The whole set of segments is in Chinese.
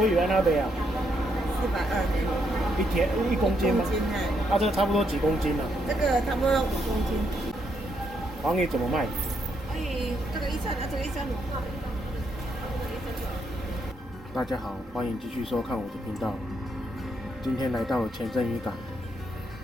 鲑鱼在那边啊？四百二给你，一天一公斤吗？公斤哎，啊，这个差不多几公斤啊？这个差不多五公斤。黄鱼怎么卖？哎，这个一三，啊，这个一三五。大家好，欢迎继续收看我的频道。今天来到了前镇渔港，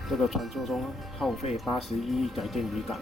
这个传说中耗费八十一亿改建渔港。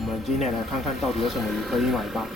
我们今天来看看到底有什么鱼可以买吧。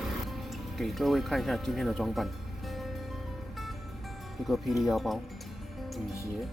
给各位看一下今天的装扮：一个霹雳腰包、雨鞋，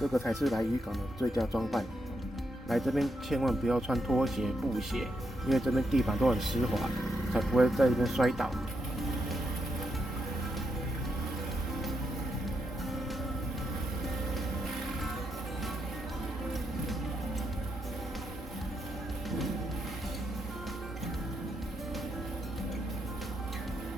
这个才是来渔港的最佳装扮。来这边千万不要穿拖鞋、布鞋，因为这边地板都很湿滑，才不会在这边摔倒。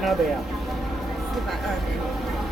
在那边啊？四百二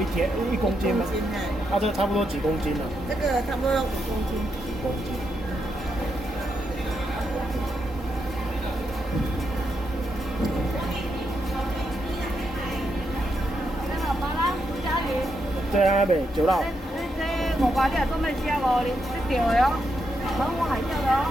一天一公斤吗？公斤哎，啊，这个差不多几公斤啊？这个差不多五公斤。五公斤。在那边九老这，这这五百两做咩吃五哩？这条的哦，澎湖海钓的哦。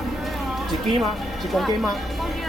几斤吗？几公斤吗？公斤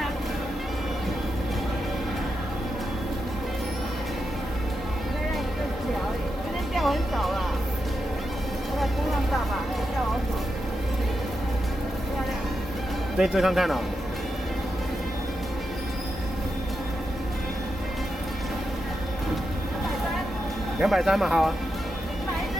这一只看看啊。两百三嘛，好啊，买一只，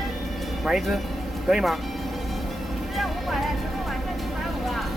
买一只，可以吗？这样五百嘞，全部买下四百五啊。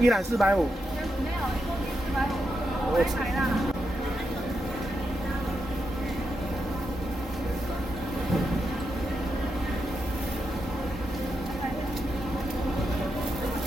一揽四百五，没有，一公斤四百五，我来买啦。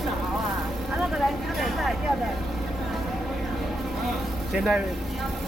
少啊！啊，那个人他也是海钓的，现在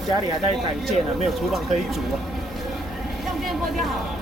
家里还在改建呢，没有厨房可以煮啊。用电锅就好了，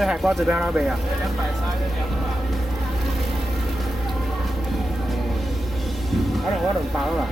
这海瓜子在那边啊？两百三，两百。哦，我两我两包啦。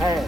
哎。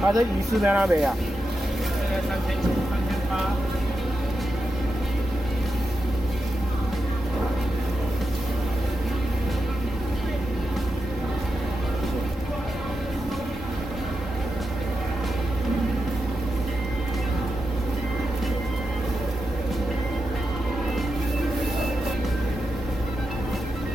他这鱼是在那边啊？现在三千九，三千八。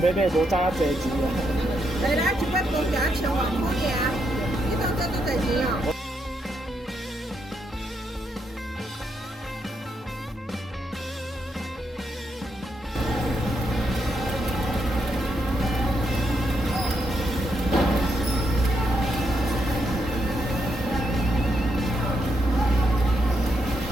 想要买无早啊济钱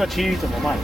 个鲫鱼怎么卖？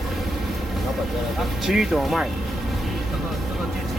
老板在那，鲫鱼怎么卖？这个这个电器，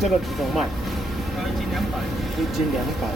这个怎么卖？一斤两百，一斤两百。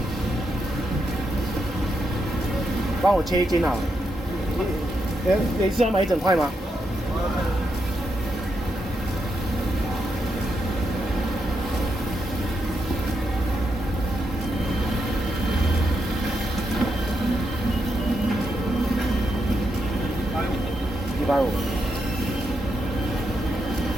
帮我切一斤好了。你，你是要买一整块吗？一百五。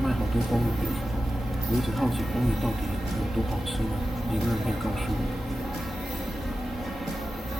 卖好多风鱼，我一直好奇光鱼到底有多好吃呢？有没有人可以告诉我？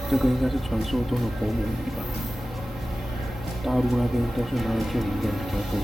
这个应该是传说中的伯母鱼吧？大陆那边都是拿来做鱼的比较多，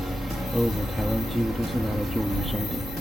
而我们台湾几乎都是拿来做鱼生的。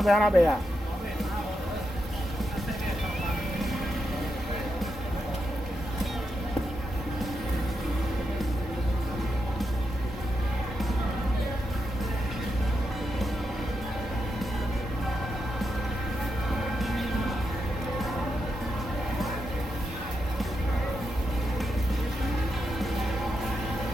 我还没那边啊。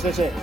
谢，谢。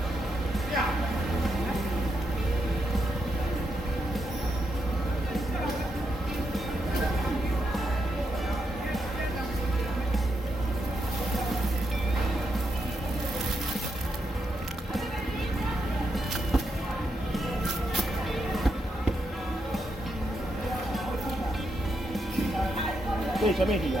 谢。对，全面体啊。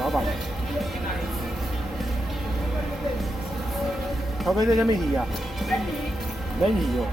老板。头盔这些面体啊。免体哦。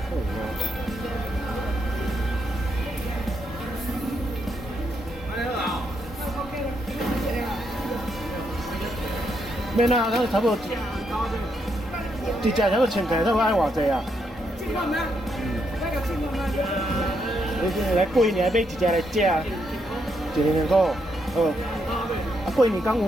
免啊，咱差不多一只差不多千块，差不多爱偌济啊？千块吗？嗯，那个千块吗？你来过年买一只来食，一两两块，好。啊，过年刚有。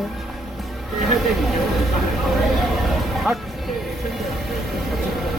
啊，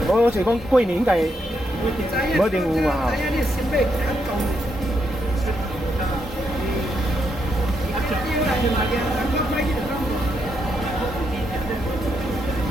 我我是讲过年应该无一定有嘛吼。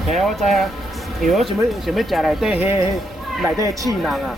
系啊，我知啊，因为我想要想要食内底迄内底气囊啊，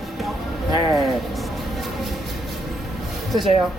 哎，谢谢哦。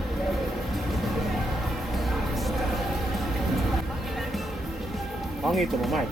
黄鱼怎么卖？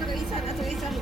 这个一三，这个一三五。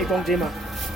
一公斤吗？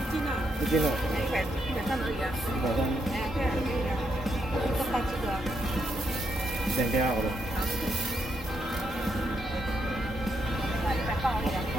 一斤啊。一斤啊。一百一百三而已啊。一百三。哎，对啊，可以啊。多好了。来一百八而已啊。好。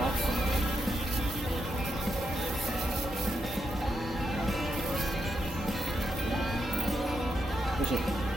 谢谢。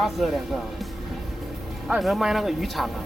八十的两个。他、有没有卖那个渔场啊？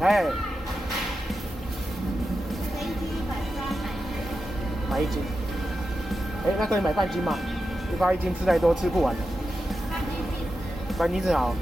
哎。买一斤。哎，那可以买半斤吗？一包一斤吃太多，吃不完的。半斤好。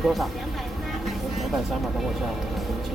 多少？两百三。两百三嘛，等我一下，我拿零钱。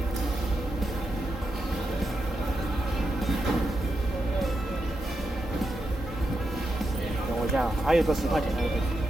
等我一下，还有个十块钱，还有个。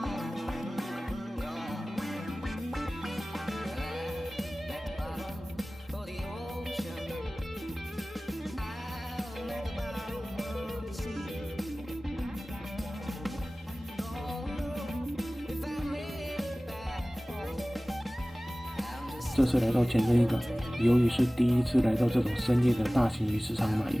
这次来到前镇渔港，由于是第一次来到这种深夜的大型鱼市场买鱼，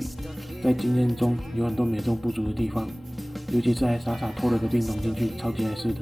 在经验中有很多美中不足的地方，尤其是还傻傻拖了个冰桶进去，超级碍事的。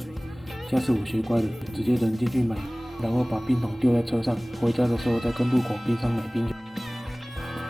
下次我学乖了，直接人进去买，然后把冰桶丢在车上，回家的时候再跟路口冰箱买冰酒。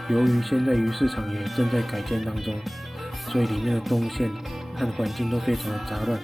由于现在鱼市场也正在改建当中，所以里面的动线和环境都非常的杂乱。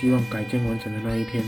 希望改建完成的那一天，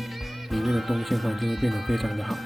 里面的动线环境会变得非常的好。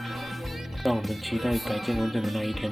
让我们期待改建完成的那一天。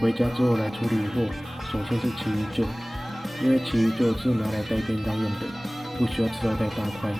回家之后来处理货，首先是旗鱼臼，因为旗鱼臼是拿来带便当用的，不需要吃到太大块，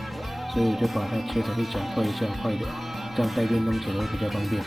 所以我就把它切成一小块一小块的，这样带便当起来会比较方便。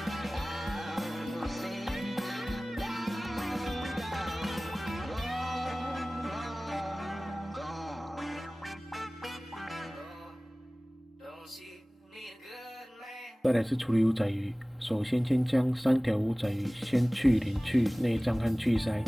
再来是处理乌仔鱼，首先先将三条乌仔鱼先去鳞、去内脏和去鳃。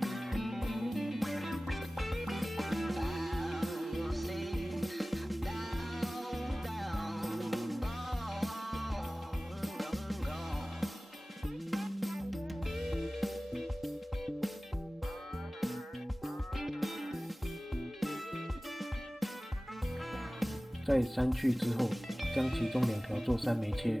在删去之后，将其中两条做三枚切，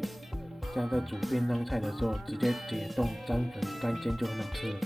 这样在煮便当菜的时候直接解冻沾粉干煎就很好吃了。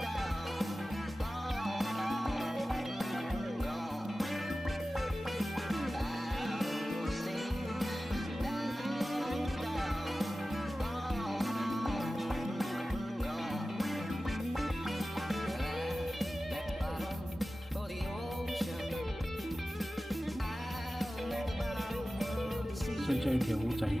加一条五仔鱼，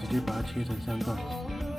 直接把它切成三段，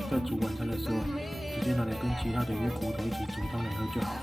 在煮晚餐的时候，直接拿来跟其他的鱼骨头一起煮汤来喝就好。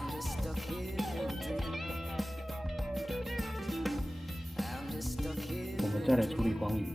我们再来处理黄鱼，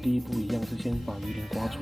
第一步一样是先把鱼鳞刮除。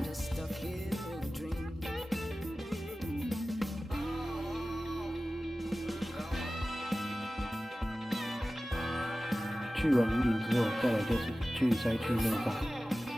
去完鱼鳞之后，再来就是去鳃、去内脏。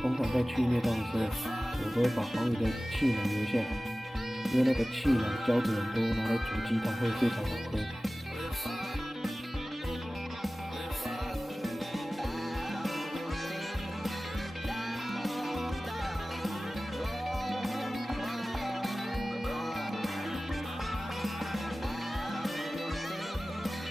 通常在去内脏的时候，我都会把黄鱼的气囊留下，因为那个气囊胶质很多，拿来煮鸡汤会非常好喝。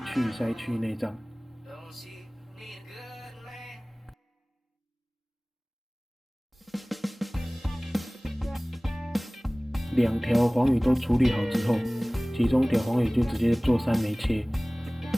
去鳃、去内脏。两条黄鱼都处理好之后，其中一条黄鱼就直接做三枚切，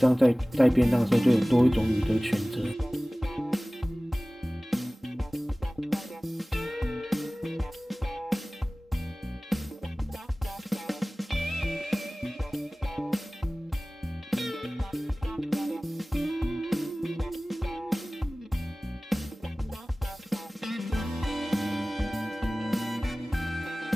这样在在便当的时候就有多一种鱼的选择。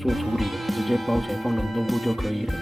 做处理了，直接包起来放冷冻库就可以了。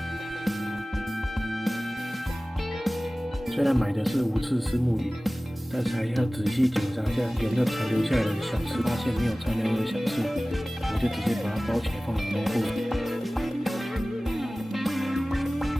虽然买的是无刺丝木鱼，但是还要仔细检查一下有没有残留下来的小刺，发现没有残留的小刺，我就直接把它包起来放冷冻库了。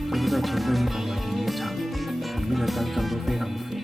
这是在前阵一场买的鱼肠，里面的肝脏都非常肥，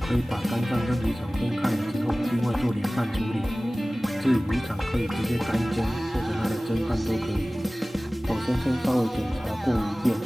可以把肝脏跟鱼肠分开来之后，另外做连饭处理。至鱼掌可以直接干煎，或者拿来蒸饭都可以。首先先稍微检查过一遍，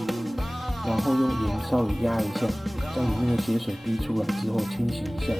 然后用盐稍微压一下，将里面的血水逼出来之后清洗一下。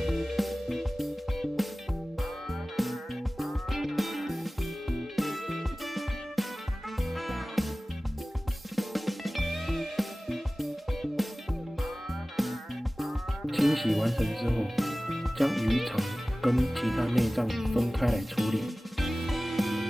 跟其他内脏分开来处理。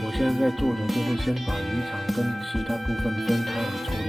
我现在在做的就是先把鱼肠跟其他部分分开来处理。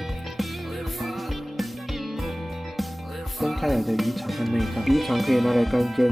分开来的鱼肠和内脏，鱼肠可以拿来干煎、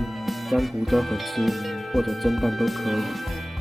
沾胡椒粉吃，或者蒸饭都可以。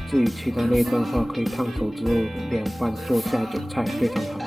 至于其他内脏的话，可以烫熟之后凉拌做下酒菜，非常好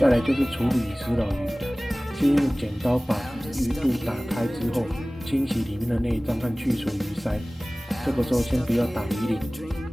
再来就是处理石老鱼，先用剪刀把鱼肚打开之后，清洗里面的内脏和去除鱼鳃。这个时候先不要打鱼鳞。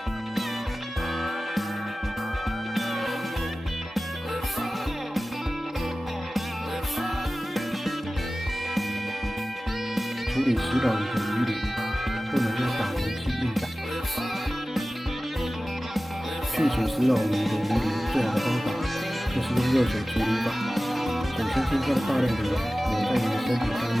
首先先将大量的油在你的身体上面，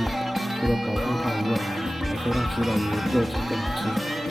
除了保护它以外，还可以让指导鱼的肉质更好吃。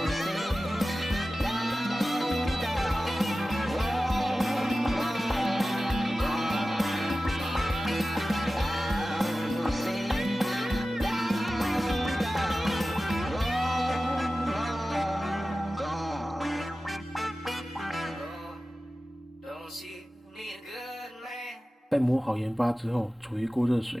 好盐发之后，煮一锅热水，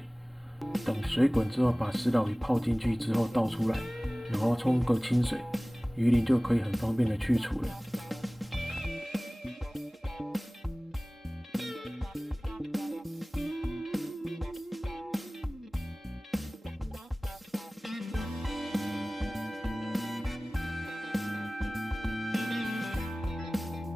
等水滚之后，把石老鱼泡进去之后倒出来，然后冲个清水，鱼鳞就可以很方便的去除了。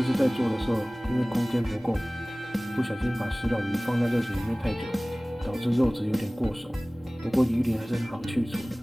就是在做的时候，因为空间不够，不小心把石老鱼放在热水里面太久，导致肉质有点过熟。不过鱼鳞还是很好去除的。